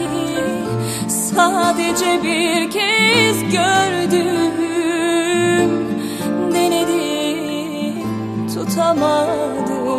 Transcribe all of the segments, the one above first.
ki Sadece bir kez gördüm. Denedim tutamadım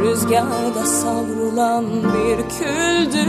Rüzgarda savrulan bir küldün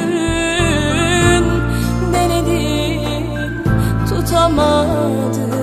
Denedim tutamadım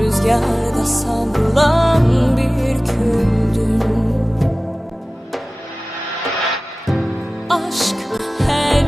Rüzgarda savrulan bir küldün Aşk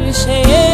her şeye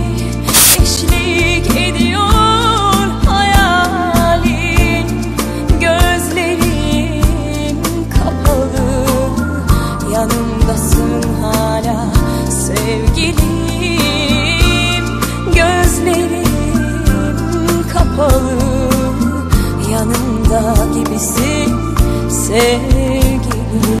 sevgilim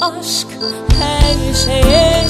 Aşk her şeye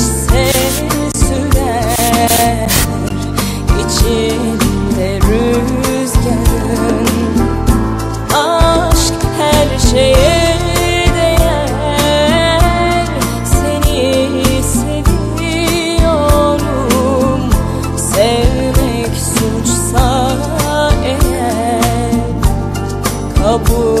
我不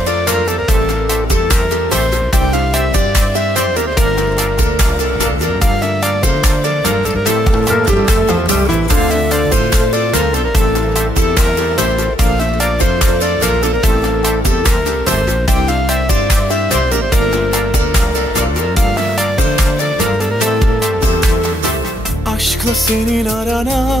senin arana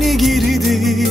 ne girdi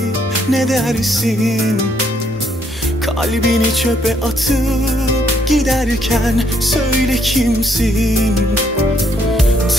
ne dersin? Kalbini çöpe atıp giderken söyle kimsin?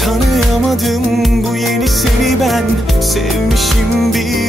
Tanıyamadım bu yeni seni ben sevmişim bir